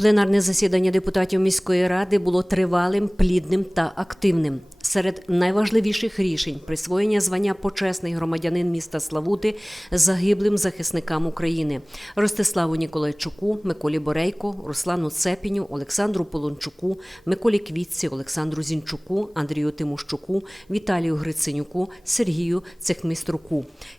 Пленарне засідання депутатів міської ради було тривалим, плідним та активним. Серед найважливіших рішень присвоєння звання почесний громадянин міста Славути загиблим захисникам України Ростиславу Ніколайчуку, Миколі Борейко, Руслану Цепіню, Олександру Полончуку, Миколі Квітці, Олександру Зінчуку, Андрію Тимощуку, Віталію Гриценюку, Сергію Цехміструку.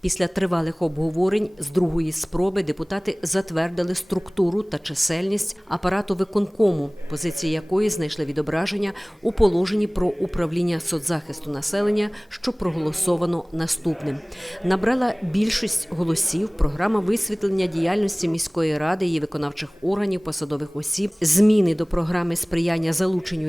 Після тривалих обговорень з другої спроби депутати затвердили структуру та чисельність апарату виконкому, позиції якої знайшли відображення у положенні про управління соцзахисту населення, що проголосовано наступним. Набрала більшість голосів програма висвітлення діяльності міської ради, її виконавчих органів, посадових осіб. Зміни до програми сприяння залученню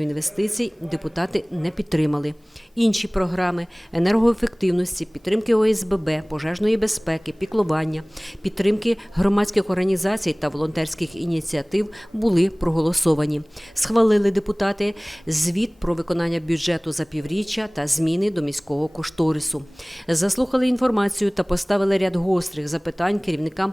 інвестицій депутати не підтримали. Інші програми енергоефективності, підтримки ОСББ, пожежної безпеки, піклування, підтримки громадських організацій та волонтерських ініціатив були проголосовані. Схвалили депутати звіт про виконання бюджету за півріччя та зміни до міського кошторису. Заслухали інформацію та поставили ряд гострих запитань керівникам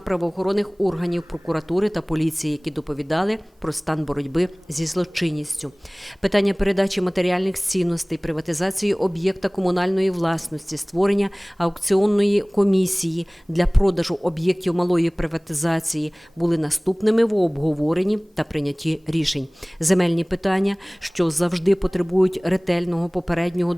правоохоронних органів прокуратури та поліції, які доповідали про стан боротьби зі злочинністю. Питання передачі матеріальних цінностей, приватизації об'єкта комунальної власності, створення аукціонної комісії для продажу об'єктів малої приватизації були наступними в обговоренні та прийнятті рішень. Земельні питання, що завжди потребують ретельного попереднього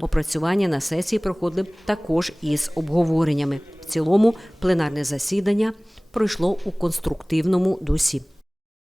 опрацювання на сесії, проходили також із обговореннями. В цілому пленарне засідання пройшло у конструктивному дусі.